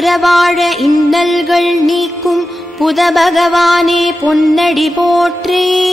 புறவாழ இன்னல்கள் நீக்கும் புத பகவானே பொன்னடி போற்றே.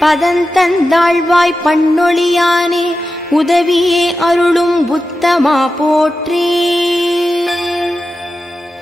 பதந்தந்தாழ்வாய் பண்ணொழியானே உதவியே அருளும் புத்தமா போற்றே.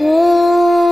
ஓம்.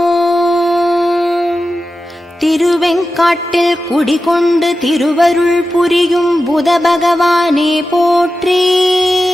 திருவெங்காட்டில் குடிகொண்டு திருவருள் புரியும் புத பகவானே போற்றே.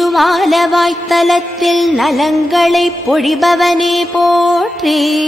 திருமாலவாய்த்தலத்தில் நலங்களை பொழிபவனே போற்றே.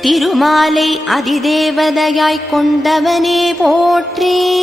திருமாலை அதிதேவதையாய்க் கொண்டவனே போற்றே.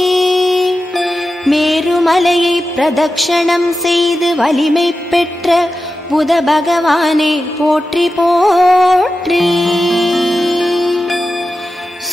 மேருமலையை பிரதக்ஷணம் செய்து வலிமை பெற்ற புத பகவானே போற்றி போற்றி.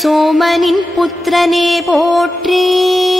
சோமனின் புத்திரனே போற்றி.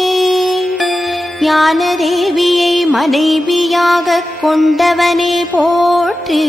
ஞானதேவியை மனைவியாக கொண்டவனே போற்று.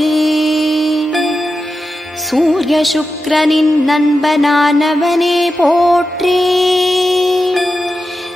சூரிய சுக்கரனின் நண்பனானவனே போற்றே.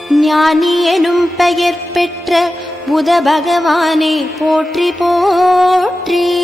ஞானி எனும் பெயர் பெற்ற புத பகவானே போற்றி போற்றி.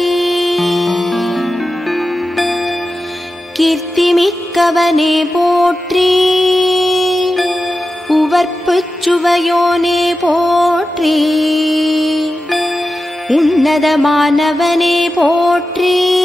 கீர்த்திமிக்கவனே போற்றி. உவர்ப்புச் போற்றி. உன்னதமானவனே போற்றி.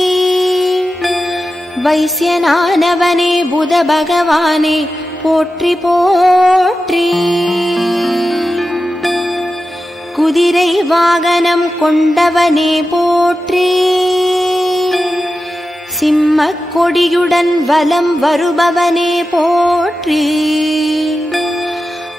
வைசியனானவனே புத பகவானே போற்றி போற்றி. குதிரை வாகனம் கொண்டவனே போற்றி. சிம்மக் கொடியுடன் வலம் வருபவனே போற்றி.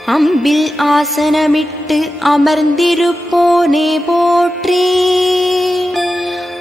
அம்பில் ஆசனமிட்டு அமர்ந்திருப்போனே போற்றே.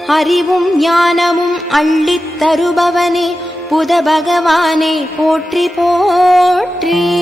அறிவும் ஞானமும் அள்ளித் தருபவனே புத பகவானே போற்றி போற்றி.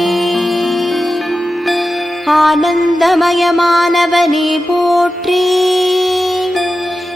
ஆனந்தமயமானவனே போற்றி.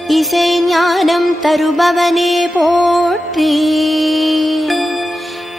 இசை ஞானம் தருபவனே போற்றி.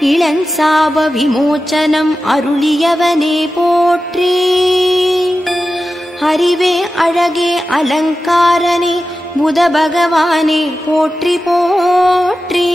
இளஞ்சாப விமோச்சனம் அருளியவனே போற்றி. அறிவே அழகே அலங்காரனே புத பகவானே போற்றி போற்றி.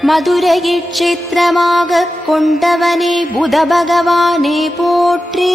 மதுரையை கஷேத்திரமாக கொண்டவனே புத பகவானே போற்றி.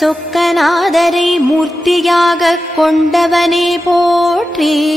சொக்கநாதரை மூர்த்தியாகக் கொண்டவனே போற்றி.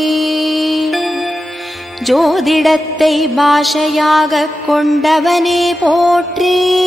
ஜோதிடத்தை பாஷையாகக் கொண்டவனே போற்றி.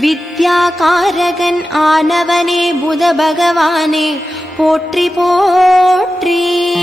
வித்யாகாரகன் ஆனவனே புத பகவானே போற்றி போற்றி.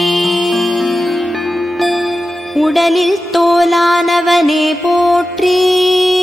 உடலில் தோலானவனே போற்றி.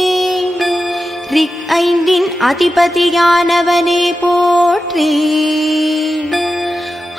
ஐந்தின் அதிபதியானவனே போற்றி.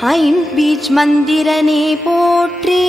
ஐம்பீச் மந்திரனே போற்றி.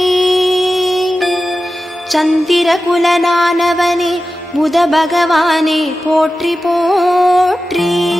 சந்திரகுலனானவனே புத பகவானே போற்றி போற்றி.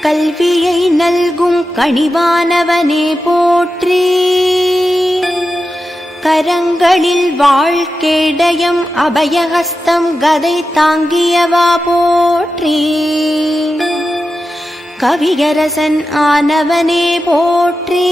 கல்வியை நல்கும் கனிவானவனே போற்றி. கரங்களில் வாழ்க்கேடயம் அபயஹஸ்தம் கதை தாங்கியவா போற்றி. கவியரசன் ஆனவனே போற்றி.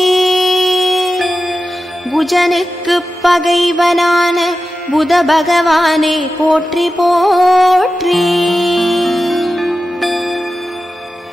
குஜனுக்கு பகைவனான புத பகவானே போற்றி போற்றி.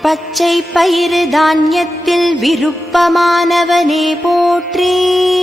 பச்சை பயிறு தானியத்தில் விருப்பமானவனே போற்றி.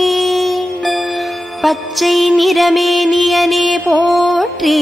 பச்சை நிறமேனியனே போற்றி.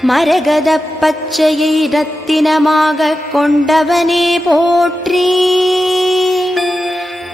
மரகத பச்சையை ரத்தினமாக கொண்டவனே போற்றி.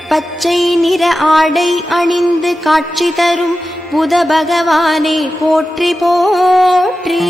பச்சை நிற ஆடை அணிந்து காட்சி தரும் புத பகவானே போற்றி போற்றி.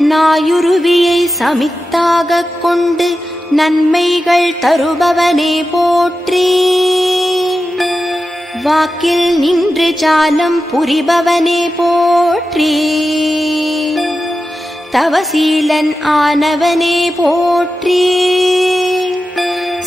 நாயுருவியை சமித்தாகக் கொண்டு நன்மைகள் தருபவனே போற்றி. வாக்கில் நின்று ஜானம் புரிபவனே போற்றி. தவசீலன் ஆனவனே போற்றி.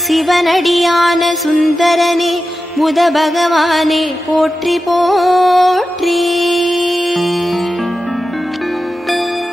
சிவனடியான சுந்தரனே முத பகவானே போற்றி போற்றி.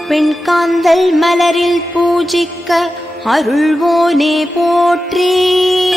பெண்காந்தல் மலரில் பூஜிக்க அருள்வோனே போற்றி.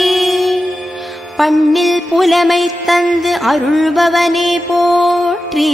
பண்ணில் புலமை தந்து அருள்பவனே போற்றி.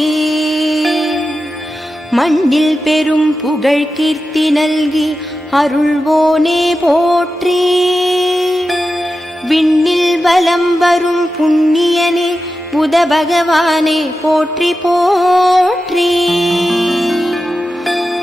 மண்ணில் பெரும் புகழ் கீர்த்தி நல்கி அருள்வோனே போற்றி. விண்ணில் வலம் வரும் புண்ணியனே புத பகவானே போற்றி போற்றி.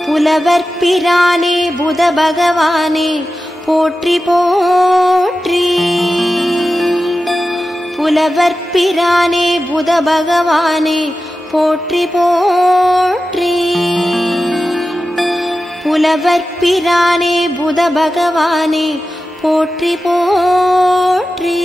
புலவர் பிரானே புத பகவானே போற்றி போற்றி. புலவர் பிரானே புத பகவானே போற்றி போற்றி. புலவர் பிரானே புத பகவானே போற்றி போற்றி.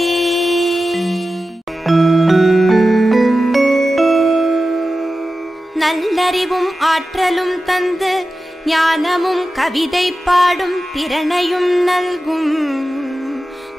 நல்லறிவும் ஆற்றலும் தந்து ஞானமும் கவிதை பாடும் திறனையும் நல்கும்.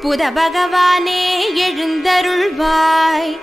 புத பகவானே எழுந்தருள்வாய்.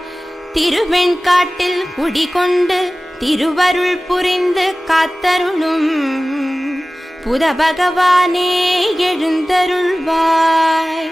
திருவெண்காட்டில் குடிகொண்டு திருவருள் புரிந்து காத்தருளும். புத பகவானே எழுந்தருள்வாய்.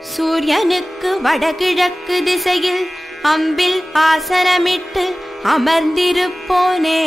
சூரியனுக்கு வடகிழக்கு திசையில் அம்பில் ஆசனமிட்டு அமர்ந்திருப்போனே.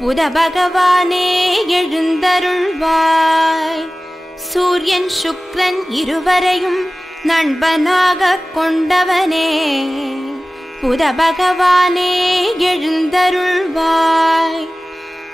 புத பகவானே எழுந்தருள்வாய். சூரியன் சுக்ரன் இருவரையும் நண்பனாக கொண்டவனே. புத பகவானே எழுந்தருள்வாய்.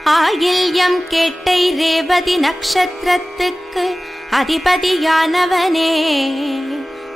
ஆயில் எம் கேட்டை ரேவதி நக்ஷத்திரத்துக்கு அதிபதியானவனே.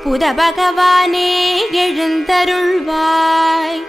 புத பகவானே எழுந்தருள்வாய்.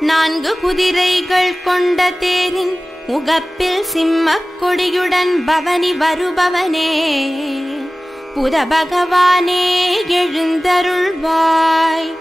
நான்கு குதிரைகள் கொண்ட தேரின் முகப்பில் சிம்மக் கொடியுடன் பவனி வருபவனே. புத பகவானே எழுந்தருள்வாய்.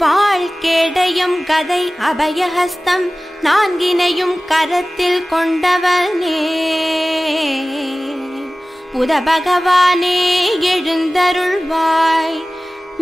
வாழ்கேடயம் கதை அபயஹஸ்தம் நான்கினையும் கரத்தில் கொண்டவனே. புத பகவானே எழுந்தருள்வாய்.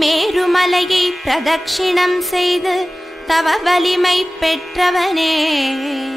மேருமலையை பிரதட்சிணம் செய்து தவ வலிமை பெற்றவனே.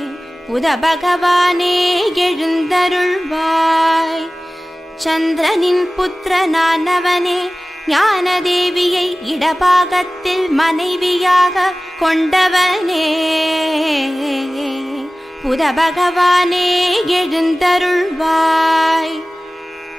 புத பகவானே எழுந்தருள்வாய். சந்திரனின் புத்திரனானவனே ஞானதேவியை இடபாகத்தில் மனைவியாக கொண்டவனே. புத பகவானே எழுந்தருள்வாய்.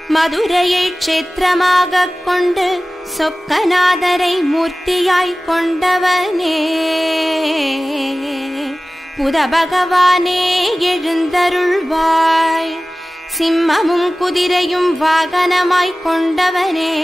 மதுரையை க்ஷேத்திரமாக கொண்டு சொக்கநாதரை மூர்த்தியாய் கொண்டவனே. புத பகவானே எழுந்தருள்வாய். சிம்மமும் குதிரையும் வாகனமாய் கொண்டவனே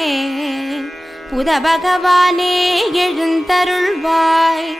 புத பகவானே எழுந்தருள்வாய்.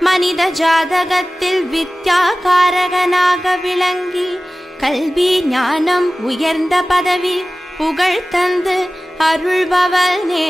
மனித ஜாதகத்தில் வித்யாகாரகனாக விளங்கி கல்வி ஞானம் உயர்ந்த பதவி புகழ் தந்து அருள்பவனே.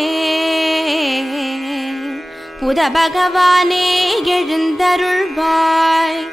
புத பகவானே எழுந்தருள்வாய்.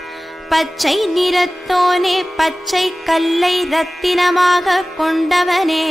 பச்சை நிறத்தோனே பச்சை கல்லை ரத்தினமாக கொண்டவனே.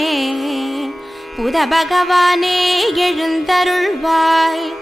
புத பகவானே எழுந்தருள்வாய்.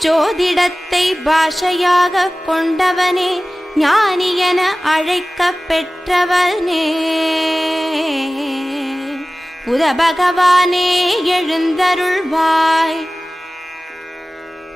ஜோதிடத்தை பாஷையாக கொண்டவனே ஞானி என அழைக்க பெற்றவனே. புத பகவானே எழுந்தருள்வாய்.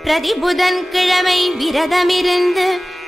பிரதிபுதன் கிழமை விரதமிருந்து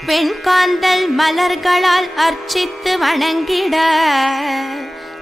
பெண்காந்தல் மலர்களால் அர்ச்சித்து வணங்கிட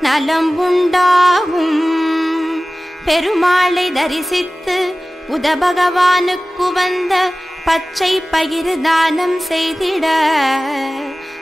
நலம் உண்டாகும் பெருமாளை தரிசித்து உதபகவானுக்கு வந்த பச்சை பயிறு தானம் செய்திட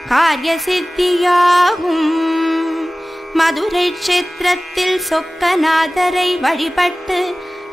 காரிய சித்தியாகும் மதுரை கஷேத்திரத்தில் சொக்கநாதரை வழிபட்டு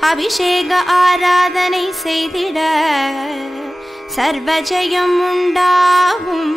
அபிஷேக ஆராதனை செய்திட சர்வஜயம் உண்டாகும்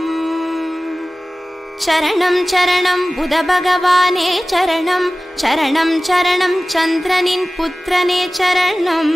சரணம் சரணம் புத பகவானே சரணம் சரணம் சரணம் சந்திரனின் புத்திரனே சரணம்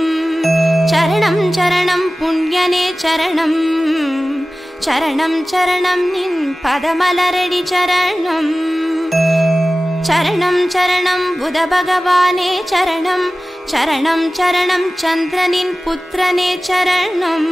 சரணம் சரணம் புண்ணியனே சரணம் சரணம் சரணம் நின் பதமலரடி சரணம் சரணம் சரணம் புத பகவானே चरणं चरणं चन्द्रनिन् पुत्रने चरणम्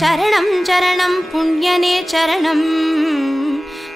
चरणं चरणं पुण्यने चरणम्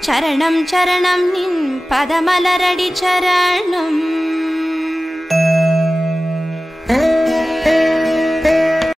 चरणं चरणं निन् पदमलरडि चरणम्।